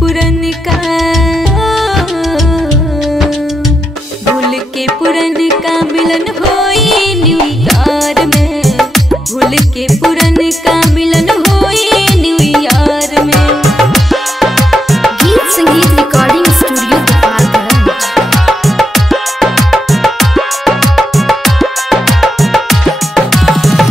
पुरन का। भूल के पुरन का मिलन हो।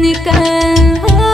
你敢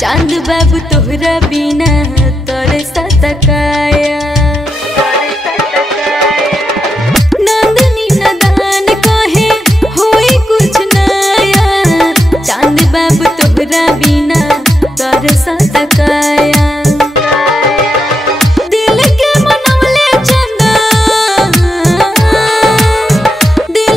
चाँद बाबू तोहरा बिना तोरे सतकाया